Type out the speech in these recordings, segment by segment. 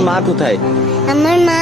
তোমার মা কোথায়? আমার মা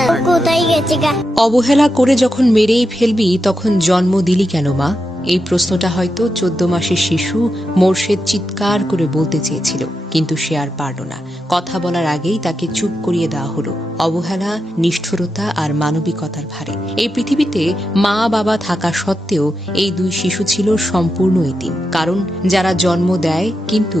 কোথায় গেছে গা? অবহেলা করে যখন মেরেই ফেলবি তখন জন্ম দিলি কেন মা? এই প্রশ্নটা হয়তো চোদ্দ মাসের শিশু মোর্শেদ চিৎকার করে বলতে চেয়েছিল কিন্তু সে আর পারল না। কথা বলার আগেই তাকে চুপ করিয়ে দেওয়া হলো। অবহেলা নিষ্ঠুরতা আর মানবিকতার ভারে। এই পৃথিবীতে মা বাবা থাকা সত্ত্বেও এই দুই শিশু ছিল সম্পূর্ণ এতিম কারণ যারা জন্ম দেয় কিন্তু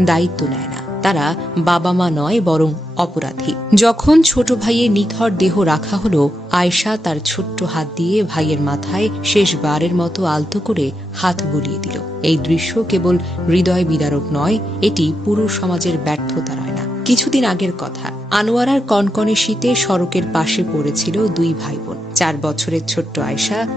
দায়িত্ব নেয় না। তারা বাবা মা নয় বরং অপরাধী। যখন ছোট ভাইয়ের নিথর দেহ রাখা হলো আয়সা তার ছোট্ট হাত দিয়ে ভাইয়ের মাথায় শেষবারের মতো আলতো করে হাত বুলিয়ে দিল। এই দৃশ্য কেবল হৃদয় বিদারক নয়, এটি পুরো সমাজের ব্যর্থতা নয় না কিছুদিন আগের কথা। আনোয়ারার কনকনে শীতে সড়কের পাশে পড়েছিল দুই ভাই বোন চার বছরের ছোট্ট আয়শা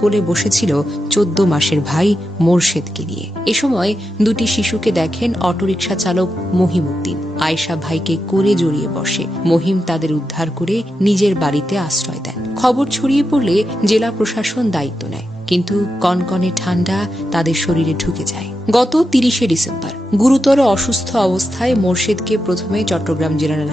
কোলে বসেছিল চোদ্দ মাসের ভাই মোরশেদকে নিয়ে। এ সময় দুটি শিশুকে দেখেন অটোরিকশা চালক মহিমুদ্দিন। আয়শা ভাইকে কোলে জড়িয়ে বসে। মহিম তাদের উদ্ধার করে নিজের বাড়িতে আশ্রয় দেন। খবর ছড়িয়ে পড়লে জেলা প্রশাসন দায়িত্ব নেয়। কিন্তু কনকনে ঠান্ডা তাদের শরীরে ঢুকে যায়। গত তিরিশে ডিসেম্বর, গুরুতর অসুস্থ অবস্থায় মোর্শেদকে প্রথমে চট্টগ্রাম জেনারেল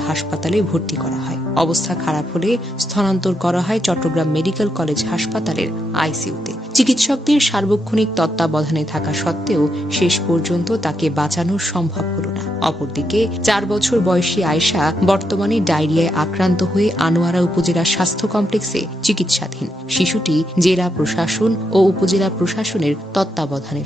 হাসপাতালে ভর্তি করা হয়। অবস্থা খারাপ হলে স্থানান্তর করা হয় চট্টগ্রাম মেডিকেল কলেজ হাসপাতালের আইসিইউতে। চিকিৎসকদের সার্বক্ষণিক তত্ত্বাবধানে থাকা সত্ত্বেও শেষ পর্যন্ত তাকে বাঁচানো সম্ভব হল না। অপরদিকে, চার বছর বয়সী আয়শা বর্তমানে ডায়রিয়ায় আক্রান্ত হয়ে আনোয়ারা উপজেলা স্বাস্থ্য কমপ্লেক্সে চিকিৎসাধীন। শিশুটি জেলা প্রশাসন ও উপজেলা প্রশাসনের তত্ত্বাবধানে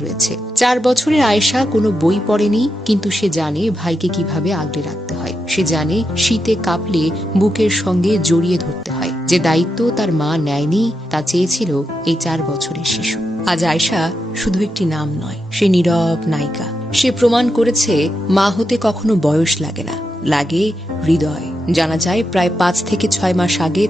রয়েছে। চার বছরের আয়শা কোনো বই পড়েনি, কিন্তু সে জানে ভাইকে কীভাবে আগলে রাখতে সে জানে শীতে কাঁপলে বুকের সঙ্গে জড়িয়ে ধরতে হয়। যে দায়িত্ব তার মা নেয়নি, তা চেয়েছিল এই চার বছরের শিশু। আজ আয়শা শুধু একটি নাম নয়, সে নীরব নায়িকা। সে প্রমাণ করেছে মা হতে কখনো বয়স লাগে না, লাগে হৃদয়। জানা যায় প্রায় পাঁচ থেকে ছয় মাস আগে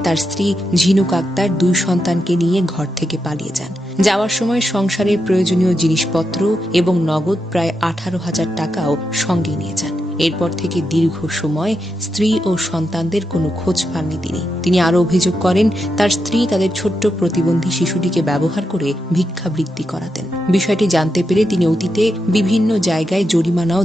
তার স্ত্রী ঝিনুক আক্তার দুই সন্তানকে নিয়ে ঘর থেকে পালিয়ে যান। যাওয়ার সময় সংসারের প্রয়োজনীয় জিনিসপত্র এবং নগদ প্রায় আঠারো হাজার টাকাও সঙ্গে নিয়ে যান। এরপর থেকে দীর্ঘ সময় স্ত্রী ও সন্তানদের কোনো খোঁজ পাননি তিনি। তিনি আরও অভিযোগ করেন, তার স্ত্রী তাদের ছোট্ট প্রতিবন্ধী শিশুটিকে ব্যবহার করে ভিক্ষাবৃত্তি করাতেন। বিষয়টি জানতে পেরে তিনি অতীতে বিভিন্ন জায়গায় জরিমানাও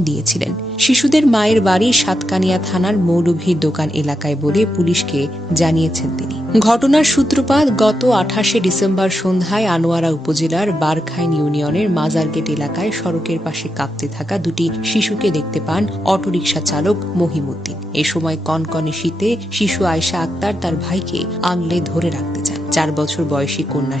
দিয়েছিলেন। শিশুদের মায়ের বাড়ি সাতকানিয়া থানার মৌলভীর দোকান এলাকায় বলে পুলিশকে জানিয়েছেন তিনি। ঘটনার সূত্রপাত গত আঠাশে ডিসেম্বর সন্ধ্যায় আনোয়ারা উপজেলার বারখাইন ইউনিয়নের মাজারগেট এলাকায় সড়কের পাশে কাঁপতে থাকা দুটি শিশুকে দেখতে পান অটোরিকশা চালক মহিমুদ্দিন। এ সময় কনকনে শীতে শিশু আয়শা আক্তার তার ভাইকে আংলে ধরে রাখতে চার বছর বয়সী কন্যা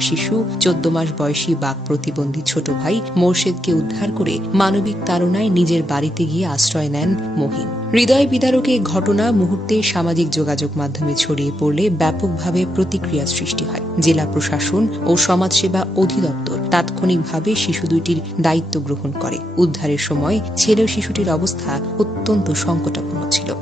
শিশু, চোদ্দ মাস বয়সী বাঘ প্রতিবন্ধী ছোট ভাই মোর্শেদকে উদ্ধার করে মানবিক তাড়নায় নিজের বাড়িতে গিয়ে আশ্রয় নেন মহিম। হৃদয় বিদারক ঘটনা মুহূর্তে সামাজিক যোগাযোগ মাধ্যমে ছড়িয়ে পড়লে ব্যাপকভাবে প্রতিক্রিয়া সৃষ্টি হয়। জেলা প্রশাসন ও সমাজসেবা অধিদপ্তর তাৎক্ষণিকভাবে শিশু দুইটির দায়িত্ব গ্রহণ করে। উদ্ধারের সময় ছেলে শিশুটির অবস্থা অত্যন্ত সংকটাপন্ন ছিল।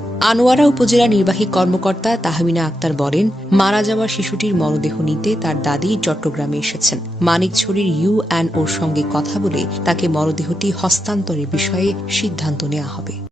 আনোয়ারা উপজেলা নির্বাহী কর্মকর্তা তাহমিনা আক্তার বলেন, মারা যাওয়া শিশুটির মরদেহ নিতে তার দাদি চট্টগ্রামে এসেছেন। মানিকছড়ির ইউ অ্যান্ড ওর সঙ্গে কথা বলে তাকে মরদেহটি হস্তান্তরের বিষয়ে সিদ্ধান্ত নেওয়া হবে।